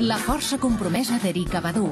la força compromesa d'Erika Badu.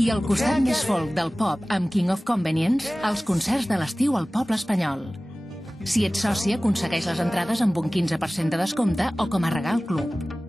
I al costat més folk del pop amb King of Convenience, els concerts de l'estiu al poble espanyol. Si ets soci, aconsegueix les entrades amb un 15% de descompte o com a regal club.